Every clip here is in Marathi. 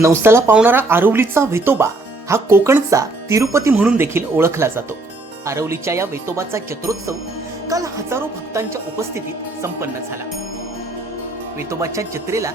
नवसाला पावणारा आरवलीचा वेतोबा हा कोकणचा तिरुपती म्हणून देखील ओळखला जातो. आरवलीच्या या वेतोबाचा जत्रोत्सव काल हजारो भक्तांच्या उपस्थितीत संपन्न झाला. वेतोबाच्या जत्रेला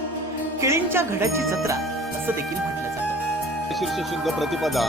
केळींच्या घडाची जत्रा असं देखील म्हटलं जातं. शीर्ष शुद्ध प्रतिपदा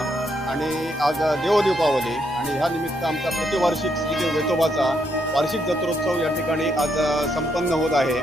आणि आज देवदीपावली आणि ह्या निमित्त आमचा प्रतिवार्षिक श्रीदेव वेतोबाचा वार्षिक जत्रोत्सव या ठिकाणी आज संपन्न होत आहे.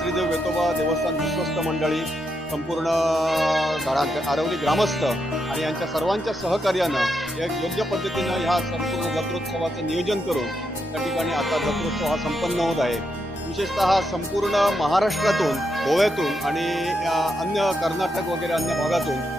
श्रीदेव वेतोबा देवस्थान विश्वस्त मंडळी संपूर्ण गडा- आरवली ग्रामस्थ आणि यांच्या सर्वांच्या सहकार्यानं एक योग्य पद्धतीनं ह्या संपूर्ण जत्रोत्सवाचं नियोजन करून त्या ठिकाणी आता जत्रोत्सव हा संपन्न होत आहे. विशेषतः संपूर्ण महाराष्ट्रातून गोव्यातून आणि अन्य कर्नाटक वगैरे अन्य भागातून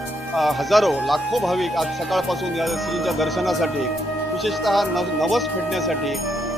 हजारो लाखो भाविक आज सकाळपासून या श्रींच्या दर्शनासाठी विशेषतः नव नवस फेडण्यासाठी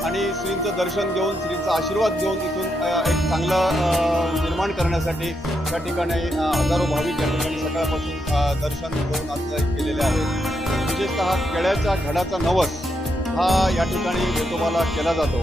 आणि श्रींचं दर्शन घेऊन श्रींचा आशीर्वाद घेऊन इथून एक चांगलं निर्माण करण्यासाठी या ठिकाणी हजारो भाविक या ठिकाणी सकाळपासून दर्शन घेऊन आज केलेले आहेत. विशेषतः केळ्याच्या घडाचा नवस हा या ठिकाणी वेतोबाला केला जातो.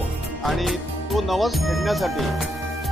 आणि तो नवस फेडण्यासाठी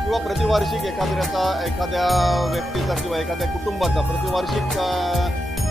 किंवा प्रतिवार्षिक एखाद्याचा एखाद्या व्यक्तीचा किंवा एखाद्या कुटुंबाचा प्रतिवार्षिक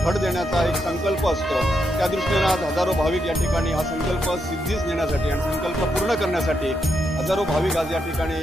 अ, घट देण्याचा एक संकल्प असतो. त्या दृष्टीनं आज हजारो भाविक या ठिकाणी हा संकल्प सिद्धीस नेण्यासाठी आणि संकल्प पूर्ण करण्यासाठी हजारो भाविक आज या ठिकाणी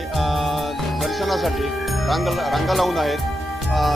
दर्शनासाठी रांग रांगा लावून आहेत.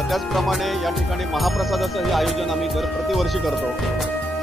त्याचप्रमाणे या ठिकाणी महाप्रसादाचं हे आयोजन आम्ही दर प्रतिवर्षी करतो.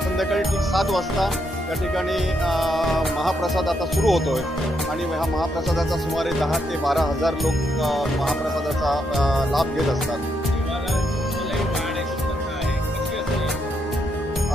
संध्याकाळी ठीक सात वाजता या ठिकाणी महाप्रसाद आता सुरू होतोय. आणि ह्या महाप्रसादाचा सुमारे दहा ते बारा हजार लोक महाप्रसादाचा लाभ घेत असतात.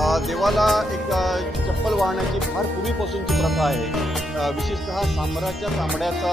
देवाला एक चप्पल वाहण्याची फार पूर्वीपासूनची प्रथा आहे. विशेषतः सांबराच्या तांबड्याचा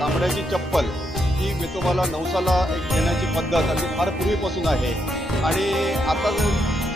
तांबड्याची चप्पल ही वेतोबाला नवसाला एक देण्याची पद्धत अगदी फार पूर्वीपासून आहे. आणि आता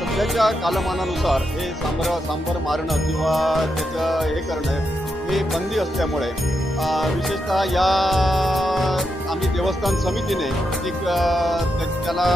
सध्याच्या कालमानानुसार हे सांबर सांबर मारणं किंवा त्याचं हे करणं हे बंदी असल्यामुळे विशेषतः या आम्ही देवस्थान समितीने एक त्या- त्याला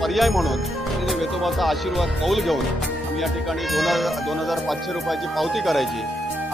पर्याय म्हणून तिथे वेतोबाचा आशीर्वाद कौल घेऊन आम्ही या ठिकाणी दोन हजार दोन हजार पाचशे रुपयाची पावती करायची.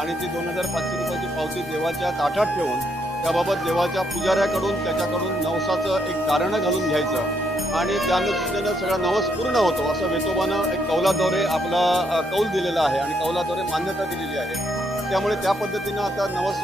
आणि ती दोन हजार पाचशे रुपयाची पावती देवाच्या ताटात ठेवून त्याबाबत देवाच्या पुजाऱ्याकडून त्याच्याकडून नवसाचं एक गारणं घालून घ्यायचं. आणि त्यानुसार सगळा नवस पूर्ण होतो असं वेतोबानं एक कौलाद्वारे आपला कौल दिलेला आहे आणि कौलाद्वारे मान्यता दिलेली आहे. त्यामुळे त्या पद्धतीनं आता नवस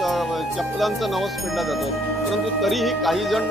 चप्पलांचा नवस फेडला जातो. परंतु तरीही काही जण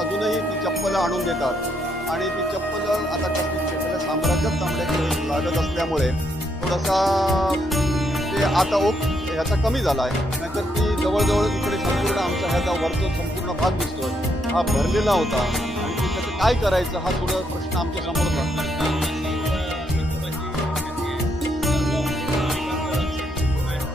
अजूनही ती चप्पल आणून देतात. आणि ती चप्पल आता कसली साम्राज्यात तांबड्याची लागत असल्यामुळे थोडासा ते आता ओप ह्याचा कमी झाला आहे. नाहीतर ती जवळजवळ इकडे संपूर्ण आमचा ह्याचा वरचा संपूर्ण भाग दिसतोय. हा भरलेला होता. आणि ते त्याचं काय करायचं हा थोडा प्रश्न आमच्यासमोर होता.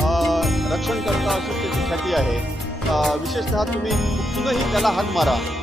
अ, रक्षणकर्ता अशी त्याची ख्याती आहे. विशेषतः तुम्ही कुठूनही त्याला हात मारा.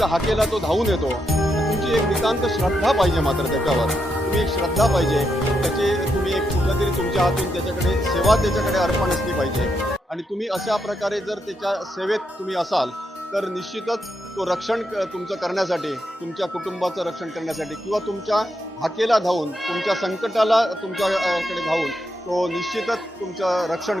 तुमच्या हाकेला तो धावून येतो. तुमची एक नितांत श्रद्धा पाहिजे मात्र त्याच्यावर. तुम्ही एक श्रद्धा पाहिजे. त्याची तुम्ही एक कुठल्यातरी तुमच्या हातून त्याच्याकडे सेवा त्याच्याकडे अर्पण असली पाहिजे. आणि तुम्ही अशा प्रकारे जर त्याच्या सेवेत तुम्ही असाल तर निश्चितच तो रक्षण तुमचं करण्यासाठी तुमच्या कुटुंबाचं रक्षण करण्यासाठी किंवा तुमच्या हाकेला धावून तुमच्या संकटाला तुमच्याकडे धावून तो निश्चितच तुमचं रक्षण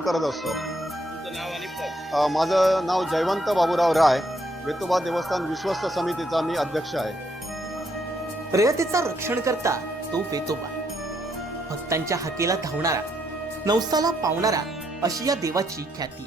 करत असतो. माझं नाव जयवंत बाबूराव राय. वेतोबा देवस्थान विश्वस्त समितीचा मी अध्यक्ष आहे. रयतेचा रक्षण करता तो वेतोबा. भक्तांच्या हाकेला धावणारा नवसाला पावणारा अशी या देवाची ख्याती.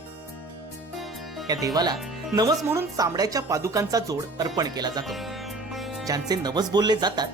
या देवाला नवस म्हणून चांबड्याच्या पादुकांचा जोड अर्पण केला जातो. ज्यांचे नवस बोलले जातात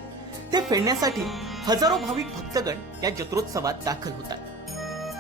ते फेडण्यासाठी हजारो भाविक भक्तगण या जत्रोत्सवात दाखल होतात.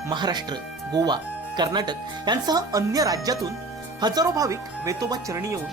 महाराष्ट्र गोवा कर्नाटक यांसह अन्य राज्यातून हजारो भाविक वेतोबा चरणी येऊन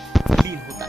लीन होतात.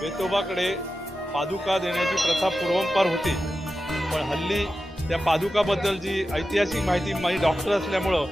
वेतोबाकडे पादुका देण्याची प्रथा पूर्वंपार होती. पण हल्ली त्या पादुकाबद्दल जी ऐतिहासिक माहिती माझी डॉक्टर असल्यामुळं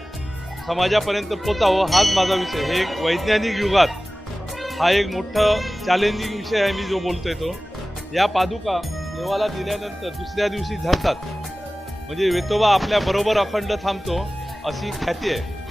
समाजापर्यंत पोचावं हाच माझा विषय. हे एक वैज्ञानिक युगात हा एक मोठं चॅलेंजिंग विषय आहे मी जो बोलतोय तो. या पादुका देवाला दिल्यानंतर दुसऱ्या दिवशी झरतात म्हणजे वेतोबा आपल्या बरोबर अखंड थांबतो. अशी ख्याती आहे.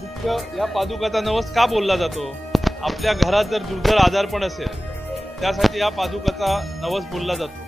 मुख्य या पादुकाचा नवस का बोलला जातो? आपल्या घरात जर दुर्धर आजारपण असेल त्यासाठी या पादुकाचा नवस बोलला जातो.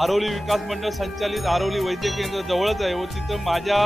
आरोली विकास मंडळ संचालित आरोली वैद्यकीय केंद्र जवळच आहे व तिथं माझ्या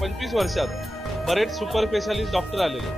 पंचवीस वर्षात बरेच सुपर स्पेशालिस्ट डॉक्टर आलेले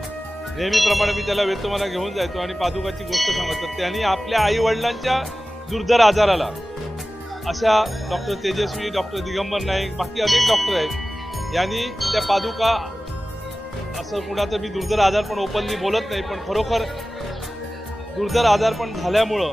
नेहमीप्रमाणे मी त्याला वेतोमाला घेऊन जायचो आणि पादुकाची गोष्ट सांगतो त्यांनी आपल्या आई वडिलांच्या दुर्धर आजाराला अशा डॉक्टर तेजस्वी डॉक्टर दिगंबर नाईक बाकी अनेक डॉक्टर आहेत. यांनी त्या पादुका असं कुणाचं मी दुर्धर आजारपण ओपनली बोलत नाही पण खरोखर दुर्धर आजारपण झाल्यामुळं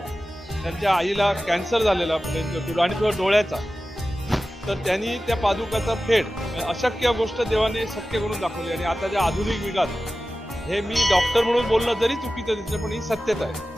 त्यांच्या आईला कॅन्सर झालेला म्हणजे आणि तो डोळ्याचा तर त्यांनी त्या पादुकाचा फेड अशक्य गोष्ट देवाने शक्य करून दाखवली. आणि आताच्या आधुनिक युगात हे मी डॉक्टर म्हणून बोलणं जरी चुकीचं दिसलं पण ही सत्यता आहे.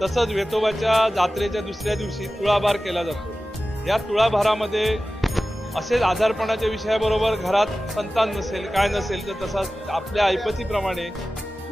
तसंच वेतोबाच्या जात्रेच्या दुसऱ्या दिवशी तुळाभार केला जातो. या तुळाभारामध्ये असेच आजारपणाच्या विषयाबरोबर घरात संतान नसेल काय नसेल तर तसाच आपल्या ऐपतीप्रमाणे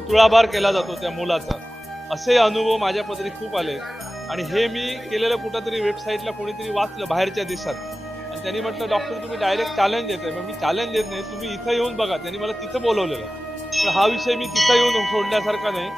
तुळाभार केला जातो त्या मुलाचा. असे अनुभव माझ्या पदरी खूप आले. आणि हे मी केलेलं कुठंतरी वेबसाईटला कोणीतरी वाचलं बाहेरच्या देशात. आणि त्यांनी म्हटलं डॉक्टर तुम्ही डायरेक्ट चॅलेंज देताय. मग मी चॅलेंज देत नाही तुम्ही इथं येऊन बघा. त्यांनी मला तिथं बोलवलेलं. पण हा विषय मी तिथं येऊन सोडण्यासारखा नाही.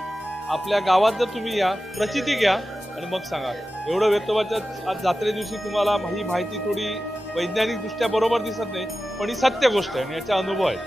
आपल्या गावात जर तुम्ही या प्रचिती घ्या आणि मग सांगा. एवढं वेतोबाच्या आज जात्रे दिवशी तुम्हाला ही माहिती थोडी वैज्ञानिकदृष्ट्या बरोबर दिसत नाही पण ही सत्य गोष्ट आहे आणि याचा अनुभव आहे.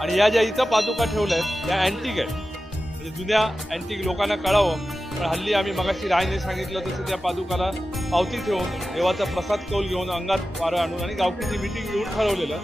आणि या ज्या इथं पादुका ठेवल्या आहेत त्या अँटिक आहेत. म्हणजे जुन्या अँटिक लोकांना कळावं पण हल्ली आम्ही मगाशी रायने सांगितलं तसं त्या पादुकाला पावती ठेवून देवाचा प्रसाद कौल घेऊन अंगात वारं आणून आणि गावकीची मिटिंग घेऊन ठरवलेलं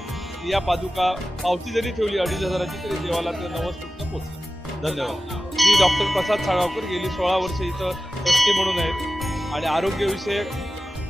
की या पादुका पावती जरी ठेवली अडीच हजाराची तरी देवाला ते नवस फक्त पोचलं. धन्यवाद. मी डॉक्टर प्रसाद साळगावकर गेली सोळा वर्ष इथं ट्रस्टी म्हणून आहेत. आणि आरोग्यविषयक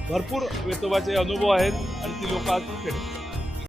भरपूर वेतोबाचे अनुभव आहेत आणि ती लोक आज फेडतात